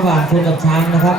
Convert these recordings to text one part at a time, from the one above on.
ระหว่างคนกับช้างนะครับ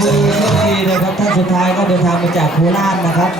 ผู้โชคดีนะครับท่านสุดท้ายก็เดินทางมาจากโคราชนะครับ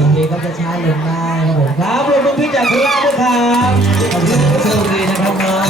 โอเคครับจะช้าลงได้ครับผมครับรวมถึงพี่จากโคราชด้วยครับขอบคุณโชคดีนะครับเนาะ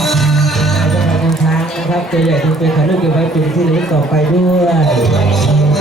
แล้วก็ทางช้างนะครับตัวใหญ่ตัวเป็นถ่ายรูปเก็บไว้เป็นที่ระลึกต่อไปด้วย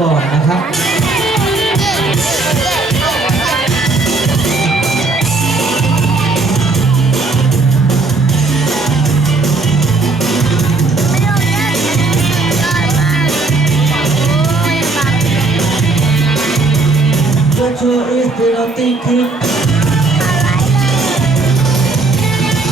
ก่อนนะครับ Joshua is the naughty king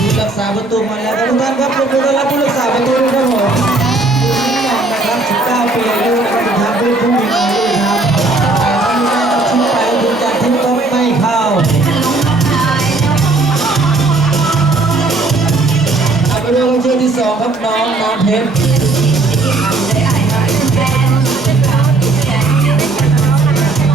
ผู้รักษาประตูมาแล้วทุกท่านครับปรบมือต้อนรับผู้รักษาประตูด้วยครับ สองครับน้องน้ำเพชร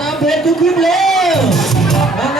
น้ำเพชรทุกคลิปเร็วมาไ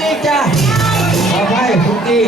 กี้จ้าขอไปปุ๊กกี้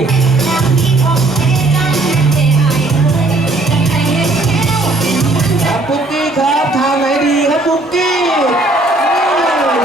ครับปุ๊กกี้ครับทางไหนดีครับปุ๊กกี้นี่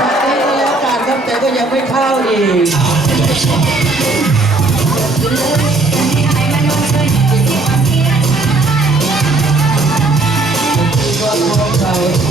ทางนี้ก็แล้วกันครับแต่ก็ยังไม่เข้าอีก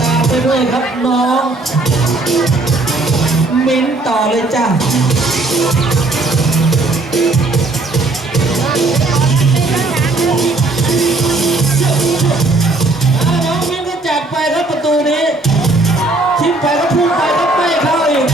ตามไปด้วยครับน้อง มิ้นต่อเลยจ้า เอาน้องมิ้นก็จัดไปครับประตูนี้ชิปไปก็พุ่งไปก็ไม่เข้าอีก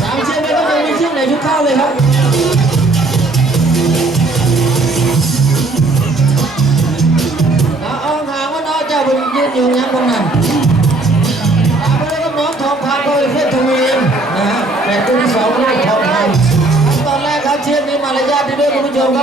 สามเชือกไม่ต้องมีเชือไหนชุดเข้าเลยครับ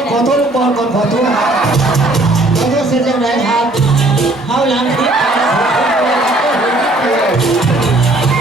ขอโทษลูกบอลก่อนขอโทษครับขอโทษเสร็จยังไงครับเขาหลังคิด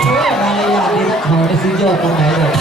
โอ้ยมารยาทดีทั้งเขาได้สุดยอดตรงไหนเลย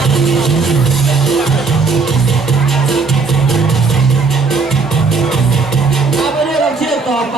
เอาไปเรื่อยกับเชือกต่อไป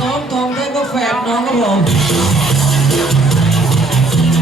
น้องทองแท่งก็แฝดน้องครับผม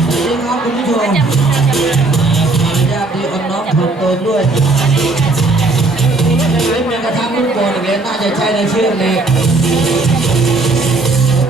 สวัสดีครับคุณผู้ชม ทำตัวด้วยเล่นแมงกระทั่งลูกบอลอีกแล้วน่าจะใช่ในเชือกเล็ก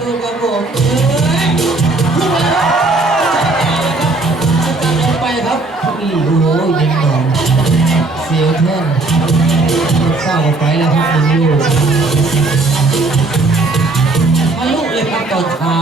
ดูครับผมเอ้ยพูดแล้วจะตัดออกไปครับโอ้ยยิงหนองเสียวแท่นเศร้าไปแล้วครับลูกมาลุกเลยครับตอนเช้า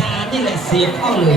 หานี่แหละเสียบเข้าเลย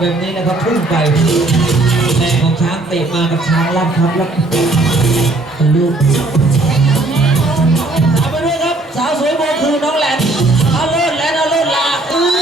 แบบนี้นะครับพุ่งไปแรงของช้างเตะมากับช้างรับครับแล้วเป็นลูกตามไปด้วยครับ สาวสวยโบคือน้องแหลมอาเลิศแล้วเอาเลิศลาเออ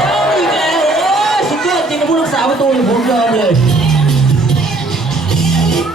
ยาวอีกแล้วโอ้ยสุดยอดจริงนะผู้รักษาประตูนี่ผมยอมเลย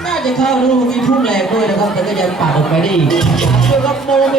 น่าจะเข้าลูกมีพุ่งแรงด้วยนะครับ แต่ก็ยังปัดออกไปได้อีกเกี่ยวกับโมเม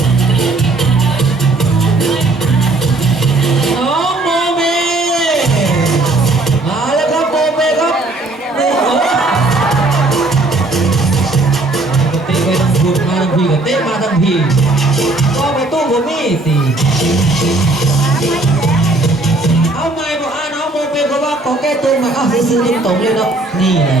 นาะนี่แหละ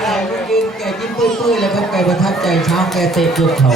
แกก็ยืนแกยิ้มเปื่อยๆแล้วก็แกประทับใจเช้าแกเตะเกือบเข่า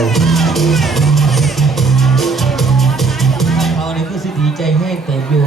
เขาเนี่ยคือสิดีใจแห้งเติบอยู่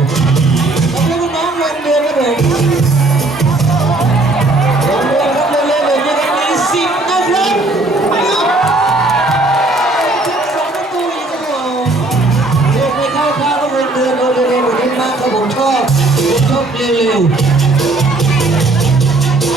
เร็วๆ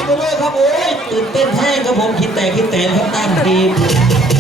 ไปด้วยครับโอ้ยตื่นเต้นแห้งครับผมคิดแต่คิดแต่ครับตั้งทีม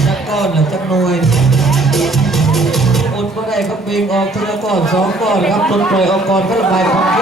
จักก้อนหรือจักหน่วยอดก็ได้ครับเบงออกทีละก้อนสองก้อนครับปลดปล่อยออกก่อนก็ระบายความเครี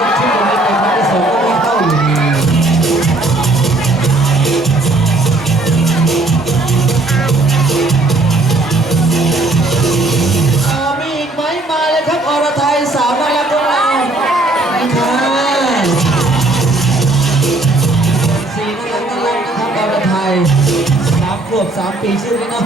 ยด ขวบสามปีชื่อนี้เนาะ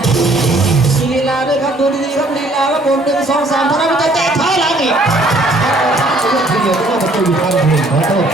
มีลีลาด้วยครับดูดีๆครับลีลาครับผมหนึ่งสองสามเท่านั้นมันจะเตะเท้ายหลังอีกเลือกทีเดียวก็ประตูอยู่ข้างผมขอโทษ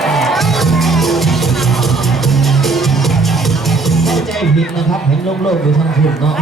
เข้าใจผิดนะครับ เห็นโล่งๆอยู่ทางถูกเนาะ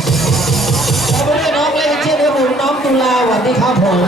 เอาไปด้วยน้องเล่นชื่อด้วยผมน้องตุลาหวัดดีครับผม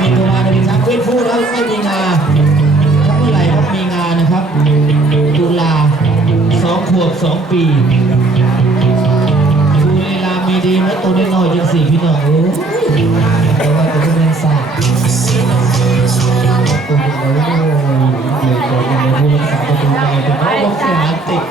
มีตุลาในทางฟื้นฟูแล้วไม่มีงานถ้าเมื่อไหร่ครับมีงานนะครับ ตุลาสองขวบสองปี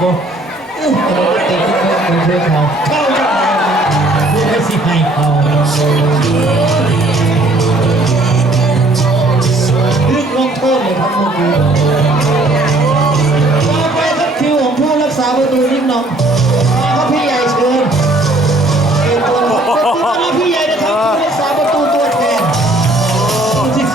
ก็เอ้ยแต่เราติดก็เป็นเพื่อนเขาเข้า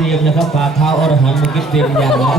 ตรียมนะครับฝ่าเท้าอรหันต์เมื่อกี้เตรียมอย่างแล้ว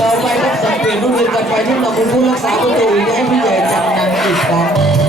ต่อไปครับสังเกตรุ่นเรียนกันไปที่เราคุณผู้รักษาประตูอีกให้พี่ใหญ่จับนางอีกครั้ง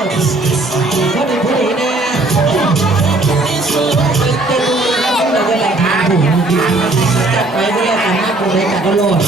พอดีพอดีแน่เต้นเลยครับเราจะแหลกหาผมจัดไปก็แล้วกันนะกูเลยจัดก็โลด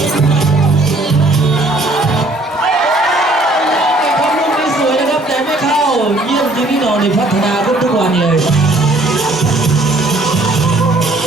ครับลูกนี้สวยนะครับแต่ไม่เข้าเยี่ยมจริงที่นอนในพัฒนาขึ้นทุกวันเลย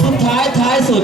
สุดท้ายท้ายสุด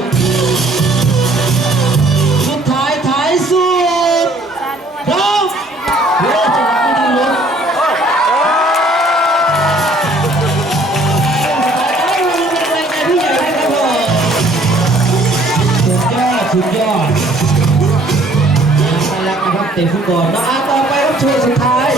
เอลนะอะต่อไปครับโชว์สุดท้าย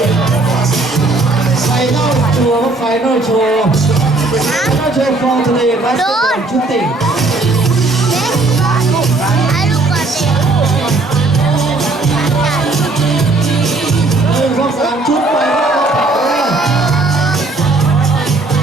ไฟนอลโชว์ครับไฟนอลโชว์ Not sure for today basketball shooting ให้ลูกก่อนเด็กหนึ่งสองสามชุดไป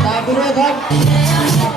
ตามไปด้วยครับ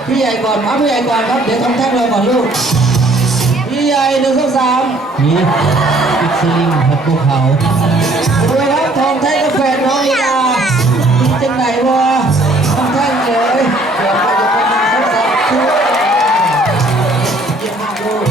พี่ใหญ่ก่อนเอาพี่ใหญ่ก่อนครับเดี๋ยวทำแท่งเราก่อนลูกพี่ใหญ่หนึ่งสองสาม นี่ปิดสลิงครับพวกเขาดูครับทองแท่งกาแฟน้องลีลาดีจังไหนวะทองแท่งเลยเดี๋ยวไปจะเป็นหนึ่งสองสามชุดเยี่ยมมากลูก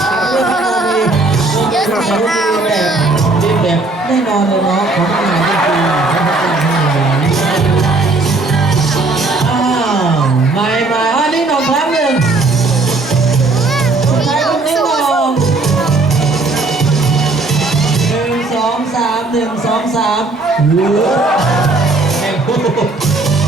ตามไปด้วยครับเรามีเยอะใส่เอาเลยรีบแบบแน่นอนเลยเนาะของงาน โ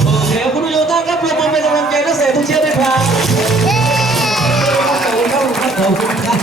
อเคคุณผู้ชมท่านครับปรบมือเป็นกำลังใจนักเตะทุกเชียร์ด้วยครับขอบคุณครับขอบคุณครับ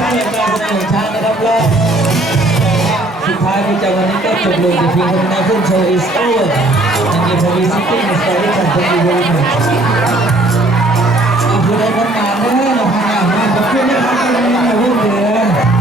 ท่านเป็นการแสดงชาตินะครับแล้วสุดท้ายคุณกรรมวันนี้ก็จบลงเพียงเท่านั้นเพื่อนโชว์อิสตัวอันนี้พอดีซิตี้สตอรี่ของคนดูเลยขอบคุณได้รับการเนอะขอบคุณนะครับที่มาร่วมเดือน